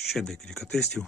ще декілька тестів,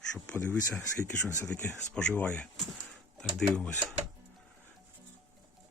щоб подивитися, скільки ж він все-таки споживає. Так, дивимось.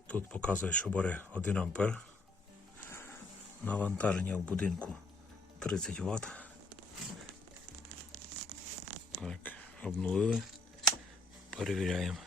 Тут показує, що бере 1 ампер. Навантаження в будинку 30 Вт. Так, обнулили. Перевіряємо.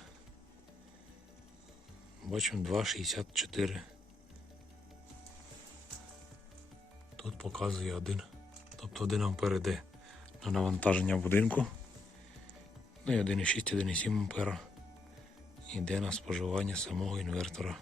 Бачимо 2,64. Тут показує один. Тобто 1 ампер йде на навантаження будинку. Ну і 1,6, 1,7 ампера йде на споживання самого інвертора.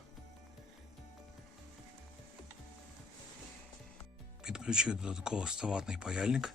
Підключив додатково 100 ватний паяльник.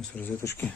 Ось розеточки.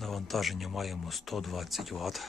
Навантаження маємо 120 Вт.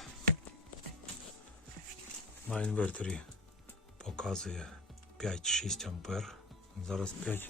На інверторі показує 5-6 ампер. Зараз 5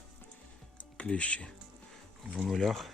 кліщі в нулях.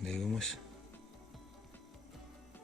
Дивимось.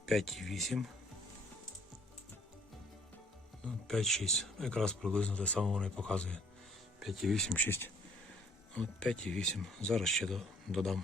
5,8. Ну, 5,6. Якраз приблизно те саме воно і показує. 5,8, 6. От 5,8. Зараз ще додам.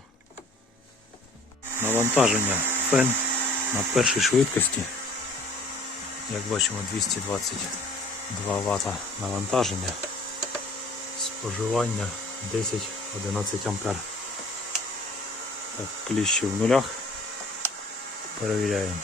Навантаження фен на першій швидкості. Як бачимо, 222 Вт навантаження. Споживання 10-11 ампер. Так, кліщі в нулях. Перевіряємо,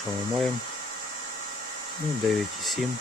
що ми маємо. Ну, 9,7.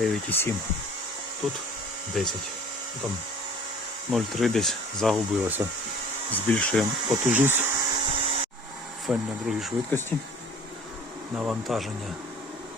9,7. Тут 10. Ну, Там 0,3 десь загубилося. Збільшуємо потужність. Фен на другій швидкості. Навантаження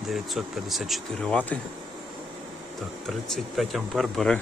954 Вт. Так, 35 ампер бере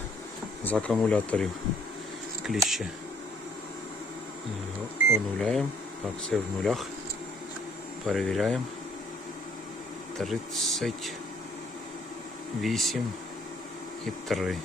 з акумуляторів кліще. Його Онуляємо. Так, все в нулях. Перевіряємо. 38 і 3.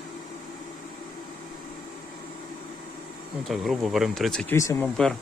Ну так, грубо беремо 38 ампер.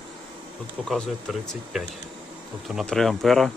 Тут показує 35. Тобто на 3 ампера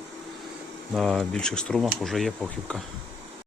на більших струмах вже є похибка.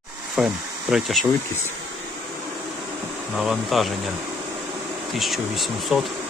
Фен, третя швидкість. Навантаження 1800.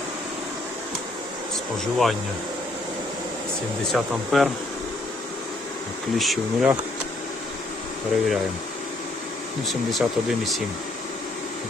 Споживання 70 ампер. Кліщі в нулях. Перевіряємо. Ну, 71,7.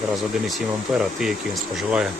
Якраз 1,7 ампера, ті, які він споживає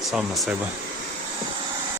сам на себе.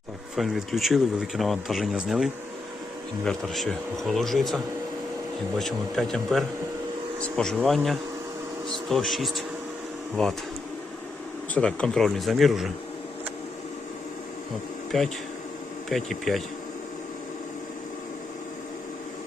Так, фен відключили, велике навантаження зняли. Інвертор ще охолоджується. Як бачимо 5 ампер. Споживання 106 Вт. Це так, контрольний замір уже. От 5, 5,5.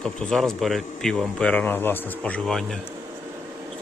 Тобто зараз бере пів ампера на власне споживання.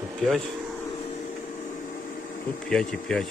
Тут 5. Тут 5,5.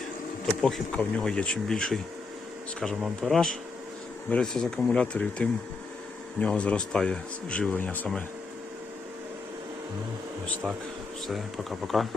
Тобто похибка в нього є чим більший, скажімо, ампераж береться з акумуляторів, тим в нього зростає живлення саме. Ну, ось так. Все, пока-пока.